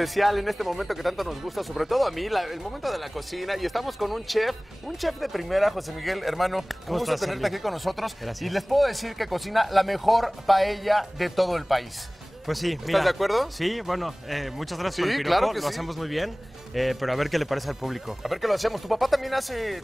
especial en este momento que tanto nos gusta, sobre todo a mí, la- el momento de la cocina. Y estamos con un chef, un chef de primera, José Miguel, hermano. Un ¿Cómo gusto tenerte aquí con nosotros. Gracias. Y les puedo decir que cocina la mejor paella de todo el país. Pues sí, ¿Estás mira. de acuerdo? Sí, bueno, eh, muchas gracias por el piropo, claro que lo sí. hacemos muy bien, eh, pero a ver qué le parece al público. A ver qué lo hacemos. Tu papá también hace.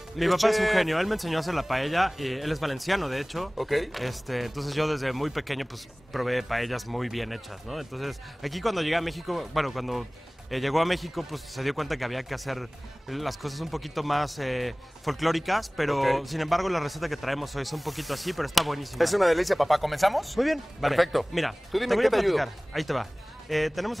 Mi papá es un genio, él me enseñó a hacer la paella, y él es valenciano, de hecho. Ok. Este, entonces yo desde muy pequeño pues probé paellas muy bien hechas, ¿no? Entonces aquí cuando llegué a México, bueno, cuando eh, llegó a México pues se dio cuenta que había que hacer las cosas un poquito más eh, folclóricas, pero sin embargo la receta que traemos hoy es un poquito así, pero está buenísima. Es una delicia, papá. ¿Comenzamos? Muy bien, vale. Perfecto. Mira, Tú dime te voy qué a te ayudo. Ahí te va. Eh, tenemos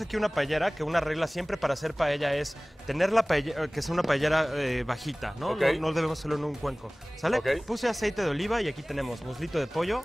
aquí una paellera que una regla siempre para hacer paella es tener la paella, que sea una paellera eh, bajita, ¿no? ¿no? no debemos hacerlo en un cuenco, ¿sale? Puse aceite de oliva y aquí tenemos muslito de pollo.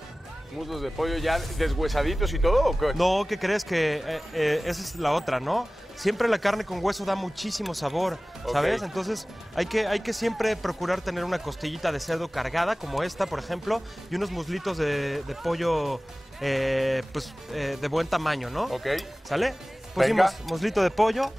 Muslos de pollo ya deshuesaditos y todo, ¿o qué? No, ¿qué crees que eh, eh, esa es la otra, no? Siempre la carne con hueso da muchísimo sabor, ¿sabes? Entonces hay que, hay que siempre procurar tener una costillita de cerdo cargada, como esta, por ejemplo, y unos muslitos de, de pollo, eh, pues, eh, de buen tamaño, ¿no? Ok. ¿Sale? Venga. Pusimos muslito de pollo,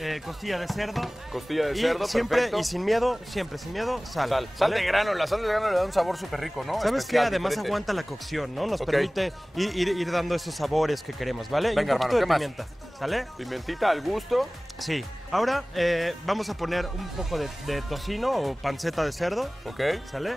eh, costilla de cerdo. Costilla de y cerdo, siempre, perfecto. y sin miedo, siempre sin miedo, sal. Sal. Sal ¿vale? de grano. La sal de grano le da un sabor súper rico, ¿no? ¿Sabes qué? Además diferente. aguanta la cocción, ¿no? Nos permite ir, ir- ir dando esos sabores que queremos, ¿vale? y Venga, un hermano, poquito de ¿qué más? pimienta, ¿sale? Pimentita al gusto. Sí. Ahora eh, vamos a poner un poco de, de tocino o panceta de cerdo, Ok. ¿sale?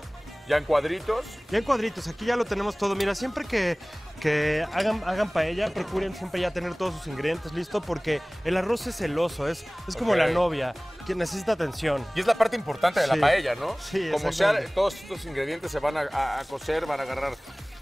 Ya en cuadritos. Ya en cuadritos, aquí ya lo tenemos todo. Mira, siempre que, que hagan, hagan paella, procuren siempre ya tener todos sus ingredientes listos porque el arroz es celoso, es, es como la novia, que necesita atención. Y es la parte importante de la paella, ¿no? Sí, Como sea, todos estos ingredientes se van a, a- a cocer, van a agarrar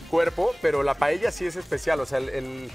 cuerpo, pero la paella sí es especial. O sea, el, el-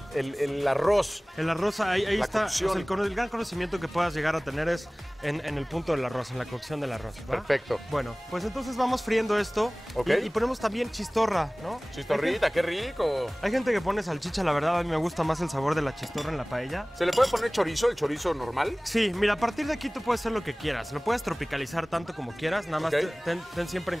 el- el arroz. El arroz, ahí, ahí está. o cocción. sea, el, cono- el gran conocimiento que puedas llegar a tener es en, en el punto del arroz, en la cocción del arroz. ¿va? Perfecto. Bueno, pues entonces vamos friendo esto Ok. y, y ponemos también chistorra, ¿no? Chistorrita, qué rico. Hay gente que pone salchicha, la verdad a mí me gusta más el sabor de la chistorra en la paella. ¿Se le puede poner chorizo, el chorizo normal? Sí, mira, a partir de aquí tú puedes hacer lo que quieras, lo puedes tropicalizar tanto como quieras, nada más ten, ten siempre en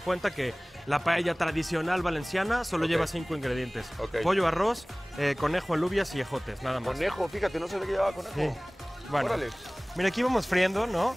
cuenta que la paella tradicional valenciana solo lleva cinco ingredientes. Pollo, arroz, eh, conejo, alubias y ejotes, nada más. Conejo, fíjate, no sé de qué llevaba conejo. Sí. Bueno, Órale. Mira, aquí vamos friendo, ¿no?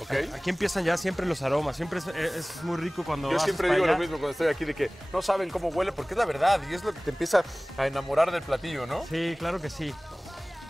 Ok. Aquí empiezan ya siempre los aromas, siempre es, es muy rico cuando Yo siempre digo lo mismo cuando estoy aquí, de que no saben cómo huele, porque es la verdad y es lo que te empieza a enamorar del platillo, ¿no? Sí, claro que sí.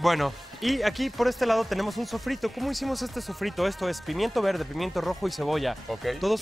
Bueno, y aquí por este lado tenemos un sofrito. ¿Cómo hicimos este sofrito? Esto es pimiento verde, pimiento rojo y cebolla. Ok. Todo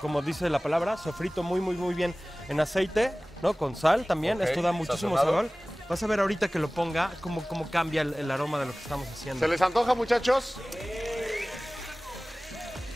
como dice la palabra, sofrito muy, muy, muy bien en aceite, ¿no? Con sal también. Esto da muchísimo sazonado. sabor. Vas a ver ahorita que lo ponga, cómo, cómo cambia el, el aroma de lo que estamos haciendo. ¿Se les antoja, muchachos?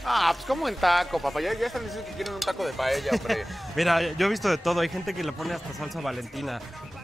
Ah, pues como en taco, papá. Ya, ya están diciendo que quieren un taco de paella, hombre. Mira, yo he visto de todo. Hay gente que le pone hasta salsa valentina.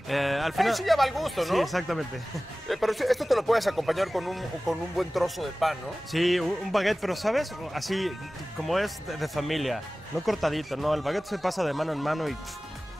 Eh, al final... sí ya va al gusto, Sí, ¿no? exactamente. Eh, pero sí, esto te lo puedes acompañar con un, con un buen trozo de pan, ¿no? Sí, un baguette, pero ¿sabes? Así como es de, familia, no cortadito, no, el baguette se pasa de mano en mano y pff,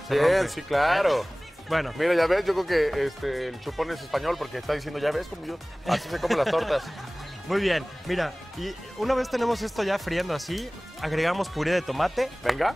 se Bien, rompe. sí, claro. Bueno, Mira, ya ves, yo creo que este, el chupón es español porque está diciendo, ya ves como yo, así se comen las tortas. muy bien, mira, y una vez tenemos esto ya friendo así, agregamos puré de tomate, Venga.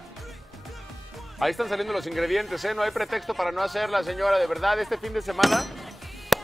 Ahí están saliendo los ingredientes, ¿eh? No hay pretexto para no hacerla, señora. De verdad, este fin de semana,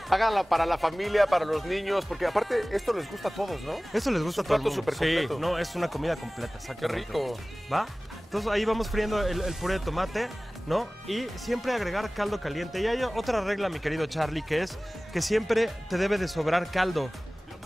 háganla para la familia, para los niños, porque aparte esto les gusta a todos, ¿no? eso les gusta a un todo el plato mundo. súper Sí, completo. no, es una comida completa, Qué rico. ¿Va? Entonces ahí vamos friendo el, el puré de tomate, ¿no? Y siempre agregar caldo caliente. Y hay otra regla, mi querido Charlie, que es que siempre te debe de sobrar caldo.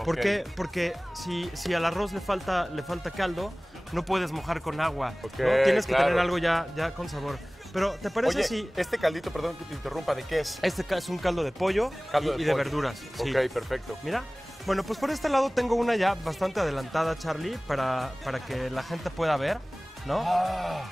¿Por qué? Porque si, si al arroz le falta, le falta caldo, no puedes mojar con agua. Ok, ¿no? Tienes que tener algo ya, ya con sabor. Pero ¿te parece Oye, si este caldito, perdón que te interrumpa, ¿de qué es? este es un caldo de pollo Caldo y, de y de pollo. verduras? Sí. Ok, perfecto. Mira. Bueno, pues por este lado tengo una ya bastante adelantada, Charlie, para, para que la gente pueda ver, ¿no? Ah,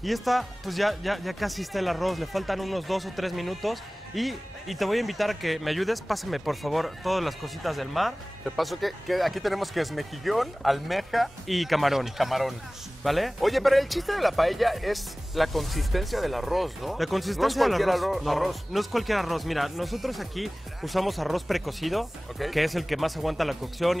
Y esta, pues ya, ya, ya casi está el arroz, le faltan unos dos o tres minutos. Y, y te voy a invitar a que me ayudes, pásame por favor todas las cositas del mar te paso que, que aquí tenemos que es mejillón, almeja y camarón, y camarón. ¿vale? Oye, pero el chiste de la paella es la consistencia del arroz, ¿no? La consistencia no del arroz, arro- no, arroz. no es cualquier arroz. Mira, nosotros aquí usamos arroz precocido, Ok. que es el que más aguanta la cocción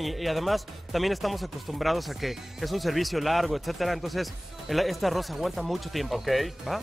y, y además también estamos acostumbrados a que es un servicio largo, etcétera. Entonces, el- este arroz aguanta mucho tiempo. Ok. ¿Va?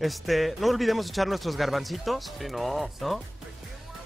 Este, no olvidemos echar nuestros garbancitos, Sí, no. ¿no?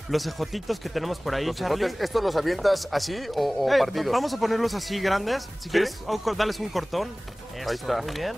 los ejotitos que tenemos por ahí, Los Charlie. ejotes, ¿Estos los avientas así o, o Eh, partidos? Vamos a ponerlos así grandes. Si quieres, o co- dales un cortón. Eso, Ahí está. Muy bien.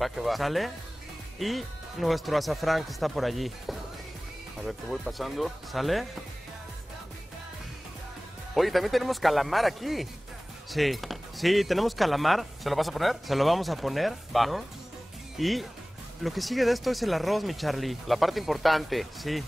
Va que va. Sale. Y nuestro azafrán que está por allí. A ver, te voy pasando. ¿Sale? Oye, también tenemos calamar aquí. Sí. Sí, tenemos calamar. ¿Se lo vas a poner? Se lo vamos a poner. Va. ¿no? Y lo que sigue de esto es el arroz, mi Charlie. La parte importante. Sí.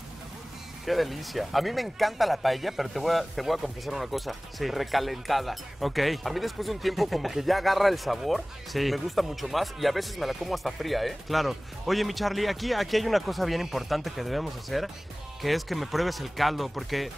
Qué delicia. A mí me encanta la paella, pero te voy a, te voy a confesar una cosa. Sí. Recalentada. Ok. A mí después de un tiempo como que ya agarra el sabor. Sí. Me gusta mucho más y a veces me la como hasta fría, ¿eh? Claro. Oye, mi Charlie, aquí, aquí hay una cosa bien importante que debemos hacer, que es que me pruebes el caldo, porque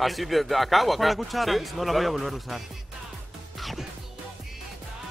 Así de, de acá o acá. con la cuchara Sí, no la voy a volver a usar.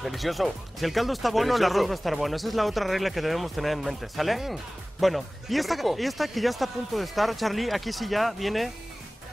Delicioso. Si el caldo está bueno, el arroz va a estar bueno. Esa es la otra regla que debemos tener en mente, ¿sale? Mm. Bueno, y esta, y esta que ya está a punto de estar, Charlie, aquí sí ya viene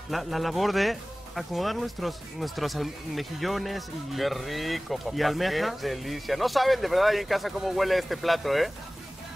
la, la labor de acomodar nuestros, nuestros mejillones y... Qué rico, papá. Qué delicia. No saben de verdad ahí en casa cómo huele este plato, ¿eh?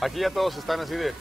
Aquí ya todos están así de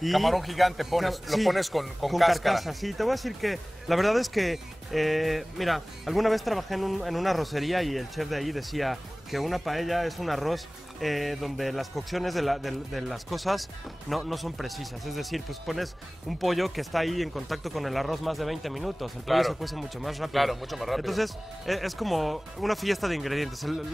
y- camarón gigante, pones, lo pones con, con, cáscara. carcasa, Sí, te voy a decir que la verdad es que, eh, mira, alguna vez trabajé en, un- en una arrocería y el chef de ahí decía que una paella es un arroz eh, donde las cocciones de, la- de- de las cosas no, no son precisas. Es decir, pues pones un pollo que está ahí en contacto con el arroz más de 20 minutos. El pollo Claro. se cuece mucho más rápido. Claro, mucho más rápido. Entonces, e- es como una fiesta de ingredientes. El-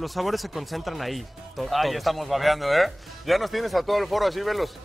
los sabores se concentran ahí. to- Ah, todos. ya estamos babeando, ¿eh? Ya nos tienes a todo el foro así, velos.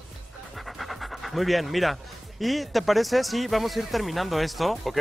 Muy bien, mira. ¿Y te parece si vamos a ir terminando esto? ¿Ok?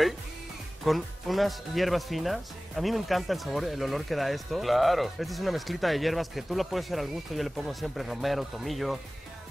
Con unas hierbas finas. A mí me encanta el sabor, el olor que da esto. Claro. Esta es una mezclita de hierbas que tú la puedes hacer al gusto. Yo le pongo siempre romero, tomillo,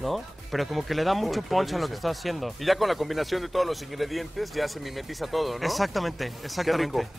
¿no? Pero como que le da mucho qué poncho a lo que estás haciendo. Y ya con la combinación de todos los ingredientes ya se mimetiza todo, ¿no? Exactamente, exactamente. rico.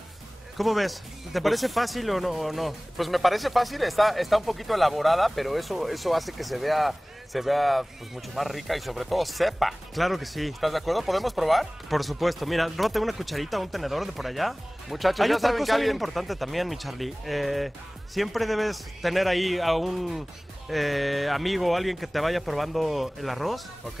¿Cómo ves? ¿Te parece fácil o no, o no? Pues me parece fácil, está, está un poquito elaborada, pero eso, eso hace que se vea, se vea pues, mucho más rica y sobre todo sepa. Claro que sí, ¿Estás de acuerdo? ¿Podemos probar? por supuesto. Mira, róbate una cucharita, un tenedor de por allá. Muchachos, Hay ya otra saben que cosa bien importante también, mi Charlie. Eh, siempre debes tener ahí a un eh, amigo o alguien que te vaya probando el arroz. Ok.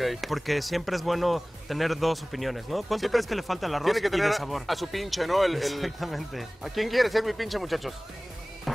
Porque siempre es bueno tener dos opiniones, ¿no? ¿Cuánto Siempre crees que le falta al arroz Tiene que y de sabor? a su pinche, ¿no? El, el- Exactamente. ¿A quién quiere ser mi pinche, muchachos?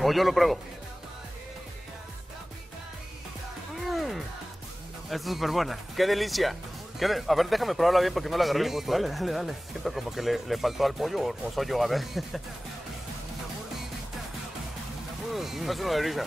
O yo lo pruebo. Esta es súper buena. ¡Qué delicia! Qué de- A ver, déjame probarla bien porque no le agarré Sí, el gusto. Dale, ¿eh? dale, dale. Siento como que le, le faltó al pollo o, o soy yo, a ver. Mm, Es una delicia.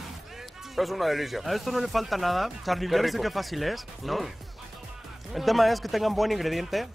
Es una delicia. A esto no le falta nada. Charlie, Qué ya viste qué fácil es, ¿no? Mm. El tema es que tengan buen ingrediente,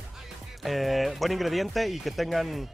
eh, buen ingrediente y que tengan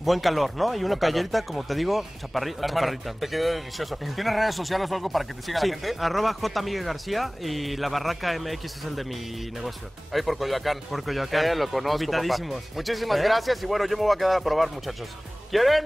buen calor, ¿no? Y una paellerita, como te digo, chaparri- Hermano, chaparrita. te quedó delicioso. ¿Tienes redes sociales o algo para que te siga Sí, la gente? arroba J. Miguel García y la barraca MX es el de mi negocio. Ahí por Coyoacán. Por Coyoacán. Eh, lo conozco, papá. Invitadísimos. Muchísimas ¿Eh? gracias y bueno, yo me voy a quedar a probar, muchachos. ¿Quieren?